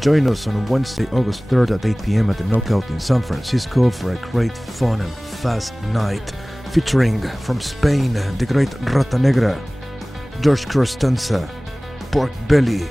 Join us on Wednesday, August 3rd at 8 p.m. at the Knockout in San Francisco for a great fun and fast night featuring from Spain the great Rata Negra, George Costanza, Pork Belly,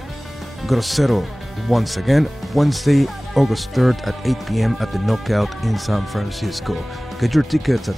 Grosero. Once again, Wednesday, August 3rd at 8 p.m. at the Knockout in San Francisco. Get your tickets at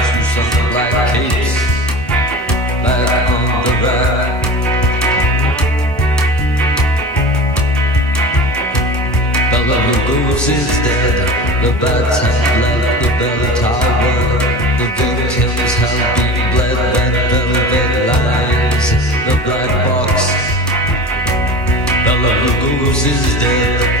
psychradiosf.com. Till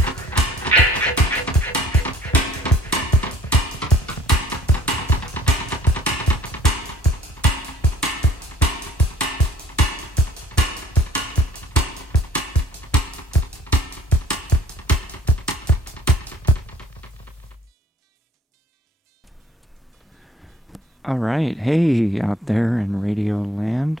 All right. Hey, out there in Radio Land.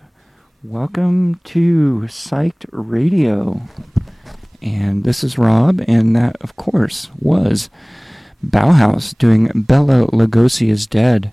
Welcome to Psyched Radio. And this is Rob, and that, of course, was Bauhaus doing Bela Lugosi is Dead.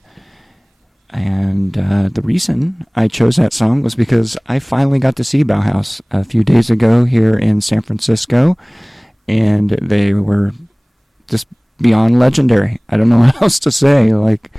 And uh, the reason I chose that song was because I finally got to see Bauhaus a few days ago here in San Francisco, and they were just beyond legendary. I don't know what else to say. Like,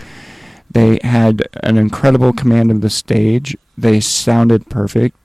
they had an incredible command of the stage. They sounded perfect.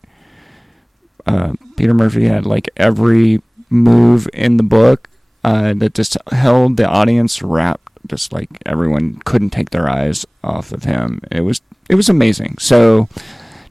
Uh, Peter Murphy had like every move in the book uh, that just held the audience rapt. Just like everyone couldn't take their eyes off of him. It was it was amazing. So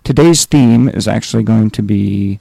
today's theme is actually going to be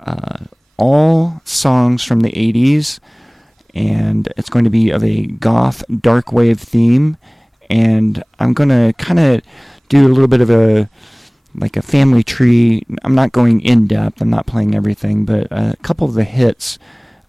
uh, all songs from the 80s, and it's going to be of a goth dark wave theme and I'm gonna kind of do a little bit of a like a family tree. I'm not going in depth. I'm not playing everything, but a couple of the hits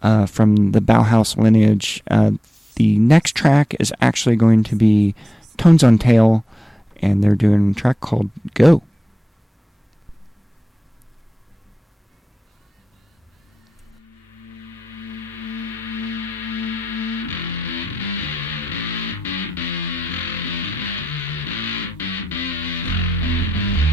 uh, from the Bauhaus lineage. Uh, the next track is actually going to be Tones on Tail, and they're doing a track called Go.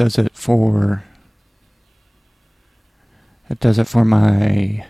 Does it for that does it for my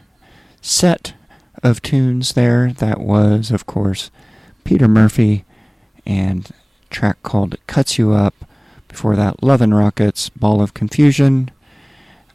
set of tunes there. That was, of course, Peter Murphy and track called Cuts You Up. Before that, Love and Rockets, Ball of Confusion,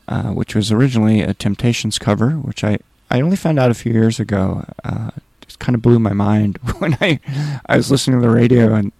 uh, which was originally a Temptations cover, which I, I only found out a few years ago. Uh, just kind of blew my mind when I, I was listening to the radio and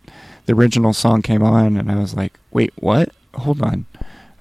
the original song came on, and I was like, wait, what? Hold on.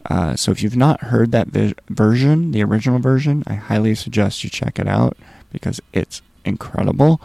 Uh, so if you've not heard that vi- version, the original version, I highly suggest you check it out because it's incredible.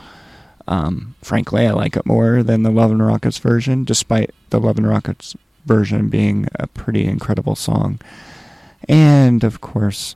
Um, frankly, I like it more than the Love and Rockets version, despite the Love and Rockets version being a pretty incredible song. And of course,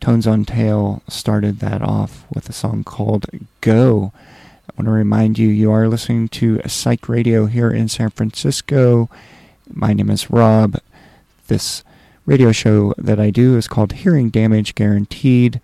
Tones on Tail started that off with a song called Go I want to remind you you are listening to Psych Radio here in San Francisco. My name is Rob. This radio show that I do is called Hearing Damage Guaranteed,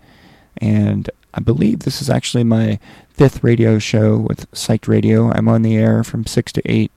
and I believe this is actually my fifth radio show with Psych Radio. I'm on the air from 6 to 8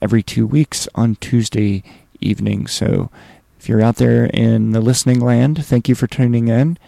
every two weeks on Tuesday evening. So if you're out there in the listening land, thank you for tuning in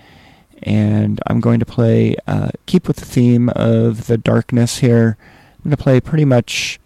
and I'm going to play, uh, keep with the theme of the darkness here. I'm going to play pretty much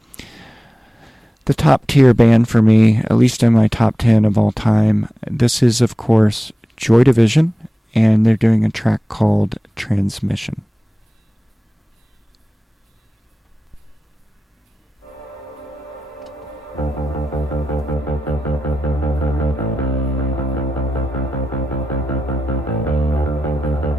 the top tier band for me, at least in my top 10 of all time. This is, of course, Joy Division, and they're doing a track called Transmission.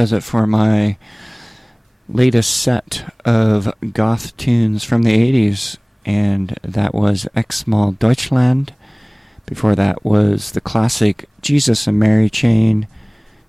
Does it for my latest set of goth tunes from the 80s. And that was Xmal Deutschland. Before that was the classic Jesus and Mary Chain.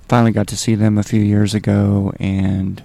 Finally got to see them a few years ago, and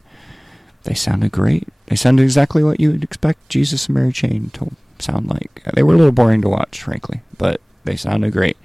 they sounded great. They sounded exactly what you would expect Jesus and Mary Chain to sound like. They were a little boring to watch, frankly, but they sounded great.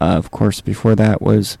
Uh, of course, before that was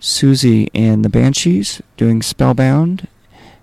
Siouxsie and the Banshees doing Spellbound,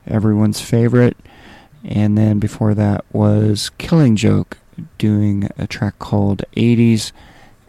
everyone's favorite. And then before that was Killing Joke doing a track called 80s.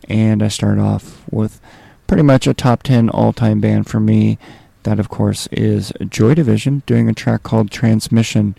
And I started off with pretty much a top 10 all time band for me. That, of course, is Joy Division doing a track called Transmission.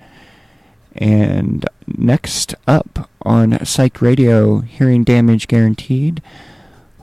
And next up on Psych Radio, Hearing Damage Guaranteed,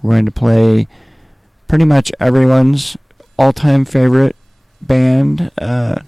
we're going to play pretty much everyone's all time favorite band. Uh,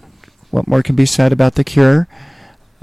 what more can be said about The Cure?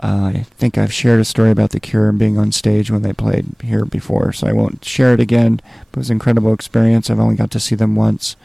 Uh, I think I've shared a story about The Cure being on stage when they played here before, so I won't share it again. But it was an incredible experience. I've only got to see them once.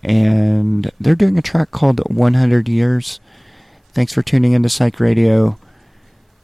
And they're doing a track called 100 Years. Thanks for tuning into Psych Radio.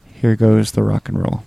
Here goes the rock and roll.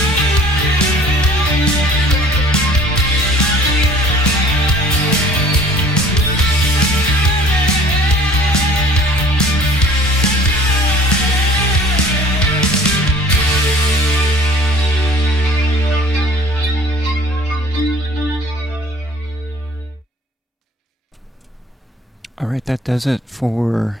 Does it for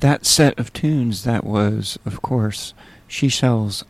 that set of tunes. That was, of course, She Shells.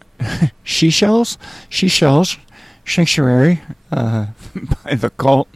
she Shells? She Shells. Sanctuary uh, by The Cult.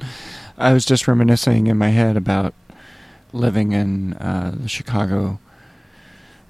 I was just reminiscing in my head about living in uh, Chicago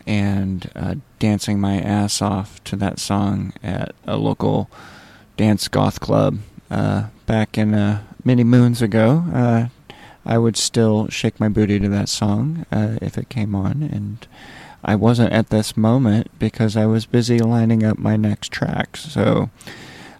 and uh, dancing my ass off to that song at a local dance goth club uh, back in uh, many moons ago. I would still shake my booty to that song uh, if it came on, and I wasn't at this moment because I was busy lining up my next track. So I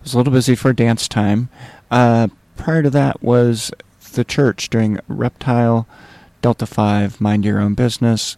was a little busy for dance time. Uh, prior to that was the church doing Reptile, Delta 5, Mind Your Own Business,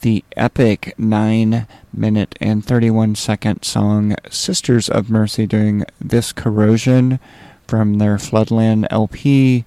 the epic 9 minute and 31 second song Sisters of Mercy doing This Corrosion from their Floodland LP,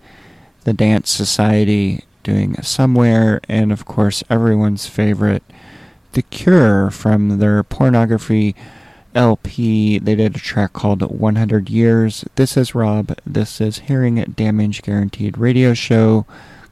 the Danse Society doing Somewhere, and of course everyone's favorite, The Cure from their pornography LP. They did a track called 100 Years. This is Rob. This is Hearing Damage Guaranteed Radio Show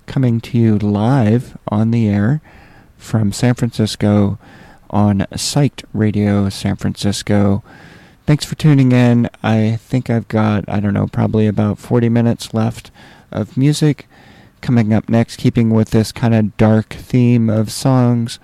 coming to you live on the air from San Francisco on Psyched Radio San Francisco. Thanks for tuning in. I think I've got, I don't know, probably about 40 minutes left of music. Coming up next, keeping with this kind of dark theme of songs,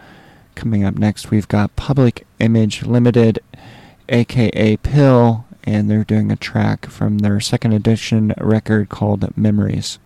coming up next, we've got Public Image Limited, aka PiL, and they're doing a track from their second edition record called Memories.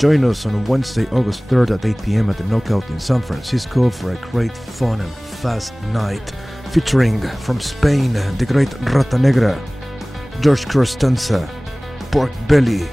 Join us on Wednesday, August 3rd at 8 p.m. at the Knockout in San Francisco for a great fun and fast night featuring from Spain the great Rata Negra, George Costanza, Pork Belly,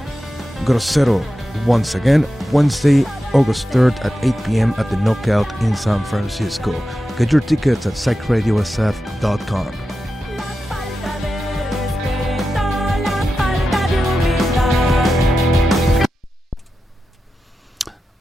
Grosero. Once again, Wednesday, August 3rd at 8 p.m. at the Knockout in San Francisco. Get your tickets at psychradiosf.com.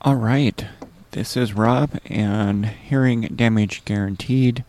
All right. This is Rob and Hearing Damage Guaranteed.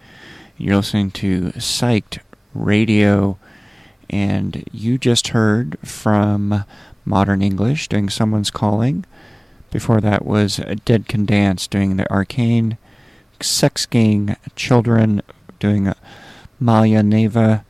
You're listening to Psyched Radio, and you just heard from Modern English doing Someone's Calling. Before that was Dead Can Dance doing the Arcane, Sex Gang Children doing Maya Neva.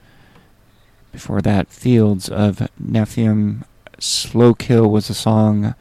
Before that, Fields of Nephilim. Slow Kill was a song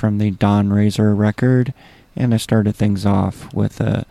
from the Dawnrazor record. And I started things off with a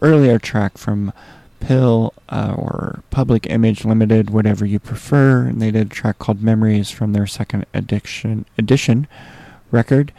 earlier track from PiL uh, or Public Image Limited, whatever you prefer. And they did a track called Memories from their second edition, edition record.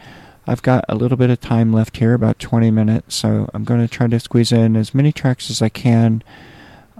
I've got a little bit of time left here, about 20 minutes, so I'm going to try to squeeze in as many tracks as I can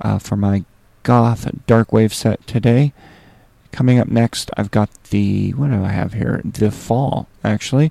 uh, for my goth dark wave set today. Coming up next, I've got the, what do I have here? The Fall, actually,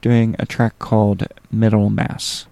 doing a track called Middle Mass.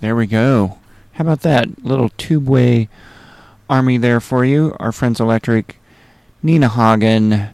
There we go. How about that little tubeway army there for you? Our friends Electric, Nina Hagen,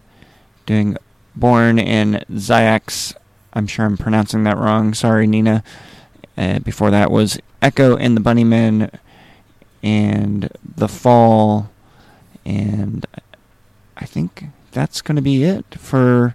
doing Born in Zayax. I'm sure I'm pronouncing that wrong. Sorry, Nina. Uh, before that was Echo and the Bunnymen and The Fall. And I think that's going to be it for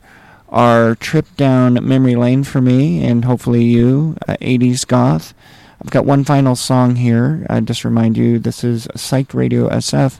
our trip down memory lane for me and hopefully you, uh, 80s Goth. I've got one final song here. I just remind you this is Psyched Radio SF.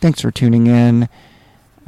Thanks for tuning in.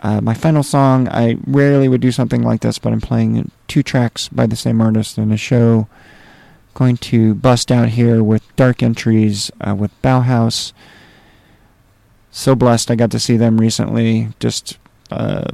Uh, my final song, I rarely would do something like this, but I'm playing two tracks by the same artist in a show. Going to bust out here with Dark Entries uh, with Bauhaus. So blessed I got to see them recently. Just uh,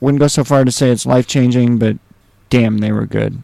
wouldn't go so far to say it's life changing, but damn, they were good.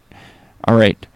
All right.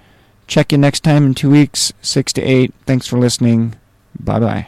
Check you next time in two weeks, 6 to 8. Thanks for listening. Bye bye.